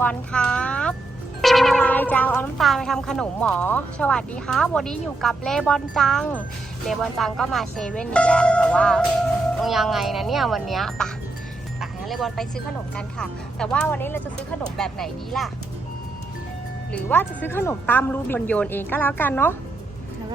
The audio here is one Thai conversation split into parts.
บอลครับทำอะไรจะเอาน้ำตาลไปทำขนมหมอ สวัสดีครับวันนี้อยู่กับเลบอนจัง เลบอนจังก็มาเซเว่นอีกแล้วแต่ว่าต้องยังไงนะเนี่ยวันเนี้ยไปะปะงั้นเลบอนไปซื้อขนมกันค่ะ แต่ว่าวันนี้เราจะซื้อขนมแบบไหนดีล่ะ หรือว่าจะซื้อขนมตามรูบิกโยนเองก็แล้วกันเนาะ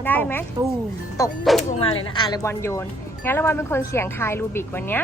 ได้ไหมตู้มตกลูกลงมาเลยนะ อะเลบอนโยน งั้นเลบอนเป็นคนเสี่ยงทายรูบิกวันเนี้ย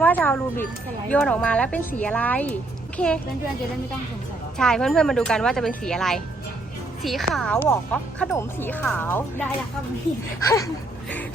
ว่าจะเอารูบิกโยนออกมาแล้วเป็นสีอะไรโอ เค เพื่อนๆจะได้ไม่ต้องสงสัยใช่เพื่อนๆมาดูกันว่าจะเป็นสีอะไร สีขาวเหรอขนมสีขาว ได้แล้วครับพี่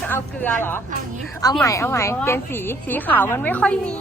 เอาเกลือเหรอ เอางี้เอาใหม่เอาใหม่พเปลี่ลี่ยยนนสีสีขาวมันไม่ค่อยมี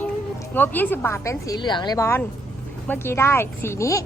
งบ 20 บาทเป็นสีเหลืองเลยบอลเมื่อกี้ได้สีนี้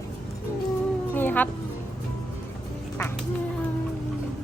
นี่ครับไป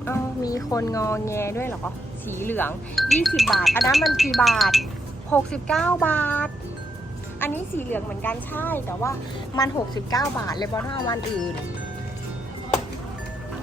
เอ้ามีคนงอแงด้วยเหรอ สีเหลือง 20 บาท อันนั้นมันกี่บาท 69 บาท อันนี้สีเหลืองเหมือนกันใช่ แต่ว่ามัน 69 บาทเลยบอลถ้าเอาวันอื่น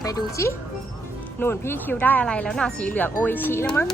ไปดูจิหนุนพี่คิวได้อะไรแล้วน่ะสีเหลืองโอชิแล้วมั้ง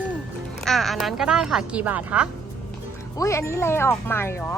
อะอันนั้นก็ได้ค่ะกี่บาทคะอุ้ยอันนี้เลออกใหม่เหรอ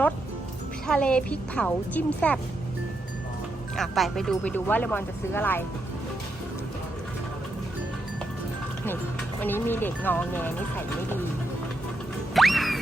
รสทะเลพริกเผาจิ้มแซ่บอะไปไปดูไปดูว่าเลมอนจะซื้ออะไรนี่วันนี้มีเด็กงอแงนิสัยไม่ดี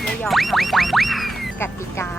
ไม่ยอมทำตาม กติกา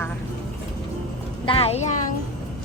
ได้ยัง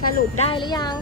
สรุปได้หรือยัง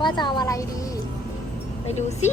ว่าจะเอาอะไรดี ไปดูสิ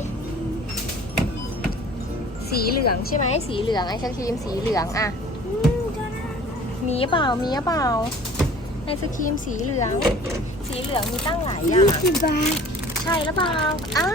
สีเหลืองใช่ไหมสีเหลืองไอศครีมสีเหลืองอะมีเปล่ามีเปล่าไอศครีมสีเหลือง สีเหลืองมีตั้งหลายอย่างสิบบาทใช่หรือเปล่าอ่า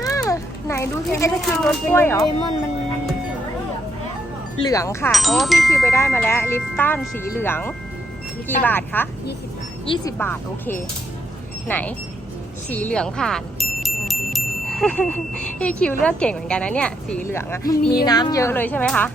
ไหนดูสิไอศครีมรสกล้วยเหรอเลมอนมันเหลืองค่ะอ๋อพี่คิวไปได้มาแล้วลิฟตันสีเหลือง กี่บาทคะยี่สิบบาท20บาท โอเค ไหน สีเหลืองผ่าน พี่คิวเลือกเก่งเหมือนกันนะเนี่ย สีเหลืองอะมีน้ำเยอะเลยใช่ไหมคะ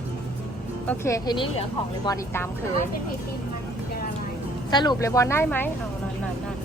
โอเค ทีนี้เหลือของเลบอนอีกตามเคย เป็นไอติมมันจะละลายสรุปเลบอนได้ไหมเอานั่นนั่นนั่น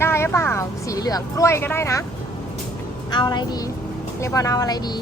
ได้หรือเปล่า สีเหลืองกล้วยก็ได้นะ เอาอะไรดี เลบอนเอาอะไรดี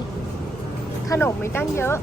ขนมมีตั้งเยอะ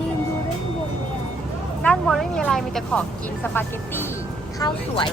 ลืมดูได้ข้างบนเลยอะด้านบนไม่มีอะไร มีแต่ของกินสปาเกตตี้ ข้าวสวย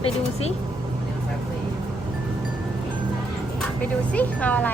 ไปดูสิ ไปดูสิเอาอะไร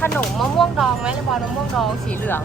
ขนมมะม่วงดองไหมเลบอนมะม่วงดองสีเหลือง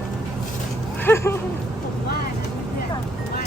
ผมว่านะเพื่อนๆผมว่า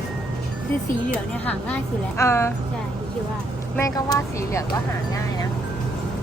คือสีเหลืองเนี่ยหาง่ายสุดแล้วอ่าใช่พี่คิดว่า แม่ก็ว่าสีเหลืองก็หาง่ายนะ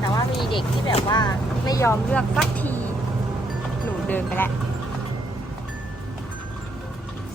แต่ว่ามีเด็กที่แบบว่าไม่ยอมเลือกสักที หนูเดินไปแล้ว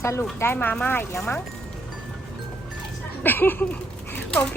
สรุปได้มาม่าอีกแล้วมั้ง โอเค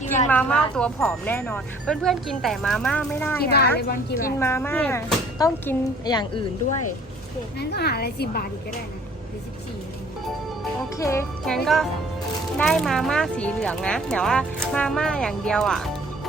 กินมาม่าตัวผอมแน่นอน เพื่อนๆกินแต่มาม่าไม่ได้กี่บานะ ทเลบอนกี่บาทกินมาม่า ต้องกินอย่างอื่นด้วย งั้นก็หาอะไรสิบบาทอีกก็ได้นะหรือสิบสี่อะไรเงี้ยโอเค งั้นก็ได้มาม่าสีเหลืองนะ แต่ว่ามาม่าอย่างเดียวอะ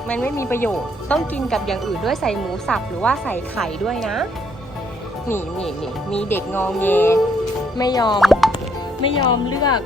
มันไม่มีประโยชน์ ต้องกินกับอย่างอื่นด้วยใส่หมูสับหรือว่าใส่ไข่ด้วยนะ นี่นี่นี่มีเด็กงองแงไม่ยอมไม่ยอมเลือก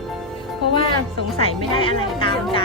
เพราะว่าสงสัยไม่ได้อะไรตามใจ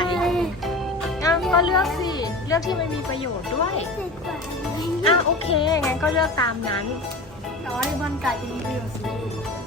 อ้าวก็เลือกสิ เลือกที่มันมีประโยชน์ด้วยสิบบาทอะโอเค งั้นก็เลือกตามนั้นแต่ว่าเลบอนกลายเป็นเรื่องสี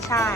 ใช่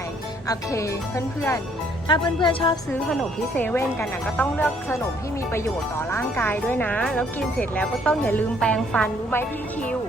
โอเค เพื่อนๆ ถ้าเพื่อนๆชอบซื้อขนมที่เซเว่นกันนะก็ต้องเลือกขนมที่มีประโยชน์ต่อร่างกายด้วยนะ แล้วกินเสร็จแล้วก็ต้องอย่าลืมแปรงฟันรู้ไหมพี่คิว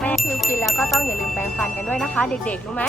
แม่คิวกินแล้วก็ต้องอย่าลืมแปรงฟันกันด้วยนะคะ เด็กๆรู้ไหม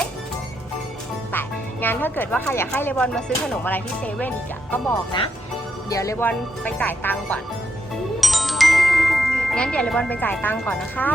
แต่งั้นถ้าเกิดว่าใครอยากให้เลบอนมาซื้อขนมอะไรที่เซเว่นอีกอะก็บอกนะ เดี๋ยวเลบอนไปจ่ายตังค์ก่อนงั้นเดี๋ยวเลบอนไปจ่ายตังค์ก่อนนะคะ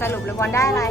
สรุปเลบอนได้อะไร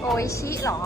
โอชิเหรอ